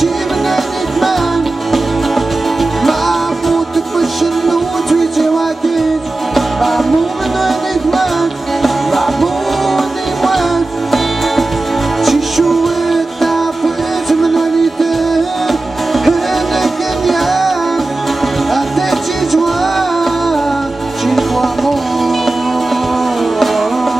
Jesus.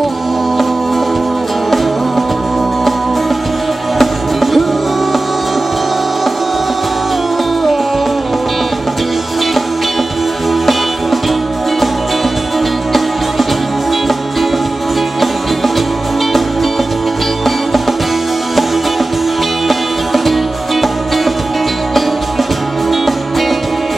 哦